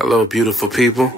Hello, beautiful people.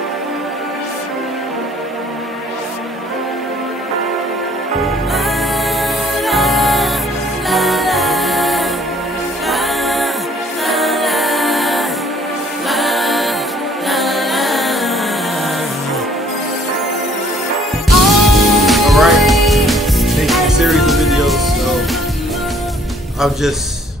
I'm just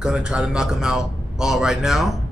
gonna try to knock them out all right now.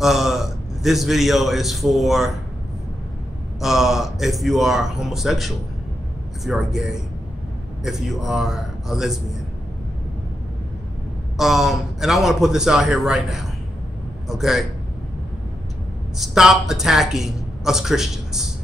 Uh, this video is for uh, if you are homosexual, if you are gay, if you are a lesbian. Um, and I want to put this out here right now. Okay? Stop attacking us Christians.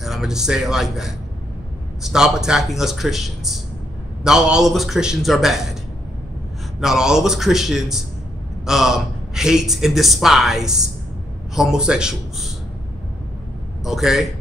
And I'm going to just say it like that. Stop attacking us Christians. Not all of us Christians are bad. Not all of us Christians um, hate and despise homosexuals. Okay?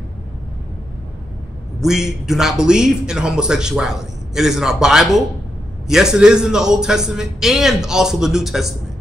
We do not believe in homosexuality. It is in our Bible. Yes, it is in the Old Testament and also the New Testament.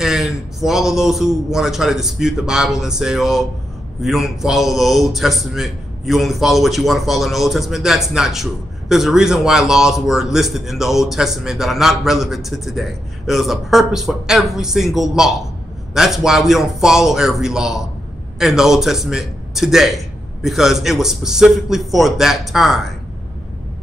And for all of those who want to try to dispute the Bible and say, oh, you don't follow the Old Testament, you only follow what you want to follow in the Old Testament, that's not true. There's a reason why laws were listed in the Old Testament that are not relevant to today. There was a purpose for every single law. That's why we don't follow every law in the Old Testament today, because it was specifically for that time.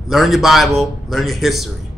Learn your Bible, learn your history.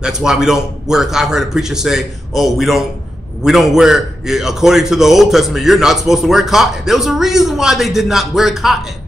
That's why we don't wear. I've heard a preacher say, "Oh, we don't we don't wear according to the Old Testament, you're not supposed to wear cotton. There was a reason why they did not wear cotton.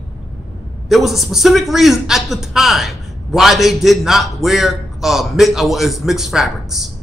There was a specific reason at the time why they did not wear uh, mix, uh, mixed fabrics.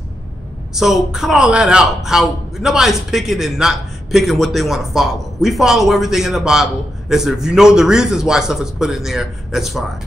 So cut all that out. How nobody's picking and not picking what they want to follow. We follow everything in the Bible. If you know the reasons why stuff is put in there, that's fine.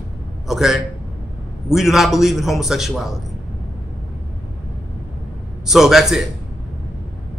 Okay? We do not believe in homosexuality. So that's it.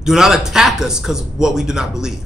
Do not attack us because of what we do not believe.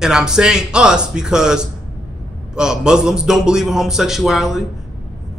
And I'm saying us because uh, Muslims don't believe in homosexuality.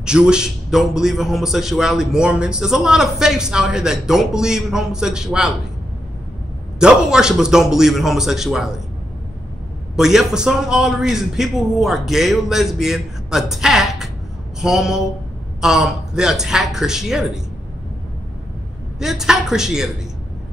Jewish don't believe in homosexuality. Mormons. There's a lot of faiths out here that don't believe in homosexuality. Devil worshippers don't believe in homosexuality. But yet, for some odd reason, people who are gay or lesbian attack homo. Um, they attack Christianity. They attack Christianity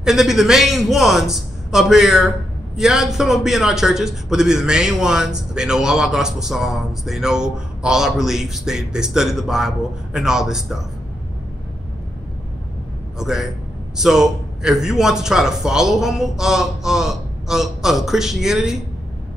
and they'd be the main ones up here. Yeah, some of them be in our churches, but they'd be the main ones. They know all our gospel songs. They know all our beliefs. They they study the Bible and all this stuff. Okay, so if you want to try to follow homo uh, uh, uh, Christianity,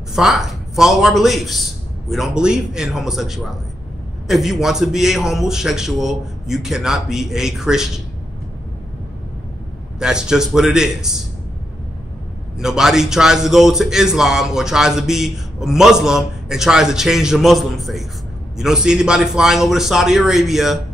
fine. Follow our beliefs. We don't believe in homosexuality. If you want to be a homosexual, you cannot be a Christian. That's just what it is. Nobody tries to go to Islam or tries to be a Muslim and tries to change the Muslim faith. You don't see anybody flying over to Saudi Arabia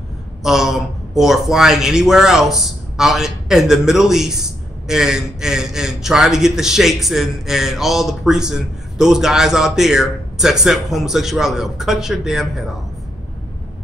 um, or flying anywhere else out in, in the Middle East and, and, and trying to get the sheikhs and, and all the priests and those guys out there to accept homosexuality. They'll cut your damn head off.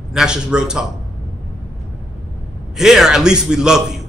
And that's just real talk. Here, at least we love you.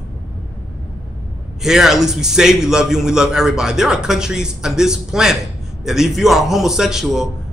Here, at least we say we love you and we love everybody. There are countries on this planet that if you are homosexual,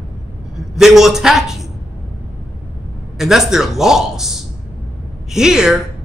they will attack you. And that's their loss. Here,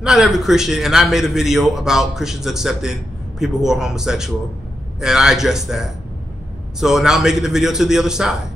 not every Christian, and I made a video about Christians accepting people who are homosexual, and I addressed that. So now I'm making the video to the other side.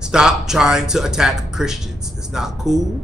Stop trying to attack Christians. It's not cool.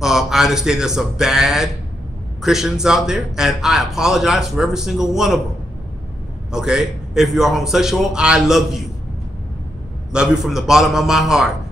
Uh, I understand there's some bad Christians out there, and I apologize for every single one of them. Okay? If you are homosexual, I love you. Love you from the bottom of my heart.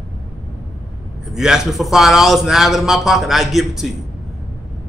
If you ask me for five dollars and I have it in my pocket, I give it to you.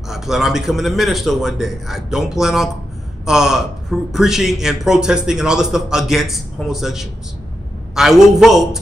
I plan on becoming a minister one day. I don't plan on uh, pre- preaching and protesting and all this stuff against homosexuals. I will vote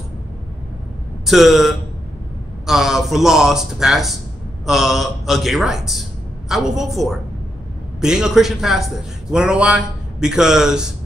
to uh, for laws to pass uh, gay rights. I will vote for it. Being a Christian pastor. You want to know why? Because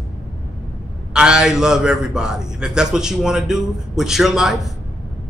I love everybody. And if that's what you want to do with your life,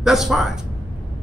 that's fine.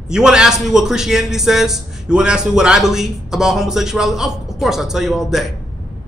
You want to ask me what Christianity says? You want to ask me what I believe about homosexuality? Of, of course, I'll tell you all day.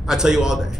I tell you all day.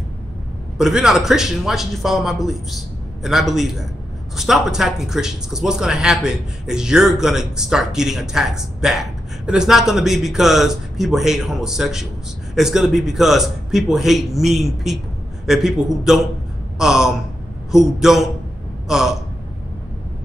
But if you're not a Christian, why should you follow my beliefs? And I believe that. So stop attacking Christians because what's going to happen is you're going to start getting attacks back. And it's not going to be because people hate homosexuals. It's going to be because people hate mean people. and people who don't, um, who don't, uh,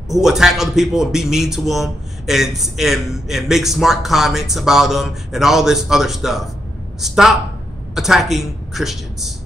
who attack other people and be mean to them and and and make smart comments about them and all this other stuff. Stop attacking Christians.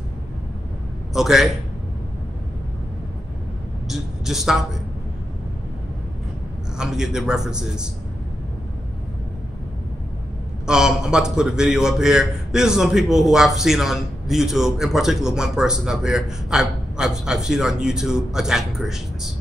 Okay? Just stop it. I'm gonna get the references. Um, I'm about to put a video up here. These are some people who I've seen on YouTube, in particular one person up here. I've I've, I've seen on YouTube attacking Christians,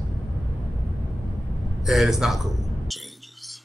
and it's not cool. changes.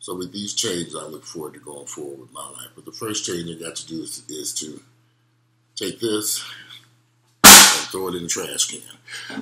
So with these changes, I look forward to going forward with my life. But the first change I got to do is, is to take this and throw it in the trash can.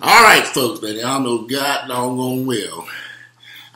All right, folks, man, y'all know God doggone well.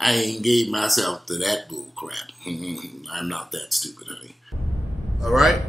I ain't gave myself to that bull crap. Mm-hmm. I'm not that stupid, honey. All right.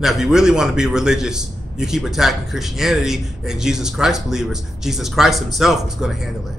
Now, if you really want to be religious, you keep attacking Christianity and Jesus Christ believers. Jesus Christ Himself is going to handle it.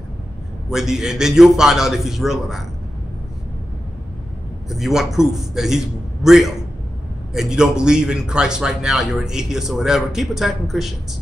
Whether you, and then you'll find out if He's real or not. If you want proof that He's real, and you don't believe in Christ right now, you're an atheist or whatever. Keep attacking Christians.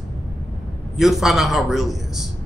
You'll find out how real He is.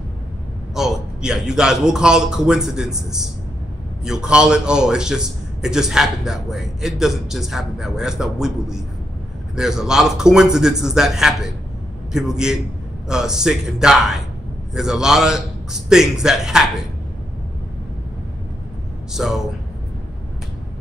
Oh yeah, you guys will call it coincidences. You'll call it oh, it's just it just happened that way. It doesn't just happen that way. That's not what we believe. There's a lot of coincidences that happen. People get uh, sick and die. There's a lot of things that happen. So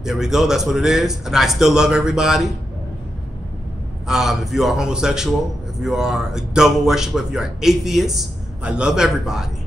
there we go. That's what it is. And I still love everybody. Um, if you are homosexual, if you are a double worshiper, if you're an atheist, I love everybody.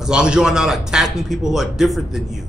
As long as you are not attacking people who are different than you.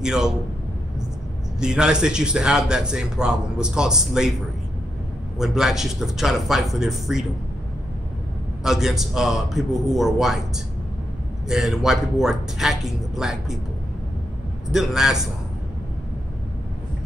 You know, the United States used to have that same problem. It was called slavery. When blacks used to try to fight for their freedom against uh, people who were white. And white people were attacking black people. It didn't last long.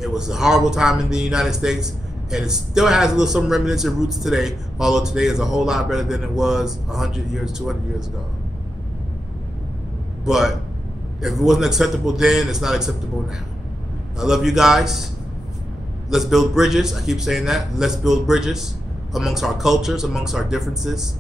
It was a horrible time in the United States, and it still has a little some remnants and roots today. Although today is a whole lot better than it was hundred years, two hundred years ago. But if it wasn't acceptable then, it's not acceptable now. I love you guys. Let's build bridges. I keep saying that. Let's build bridges amongst our cultures, amongst our differences,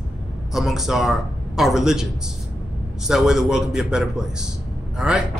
amongst our our religions, so that way the world can be a better place. All right,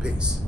peace.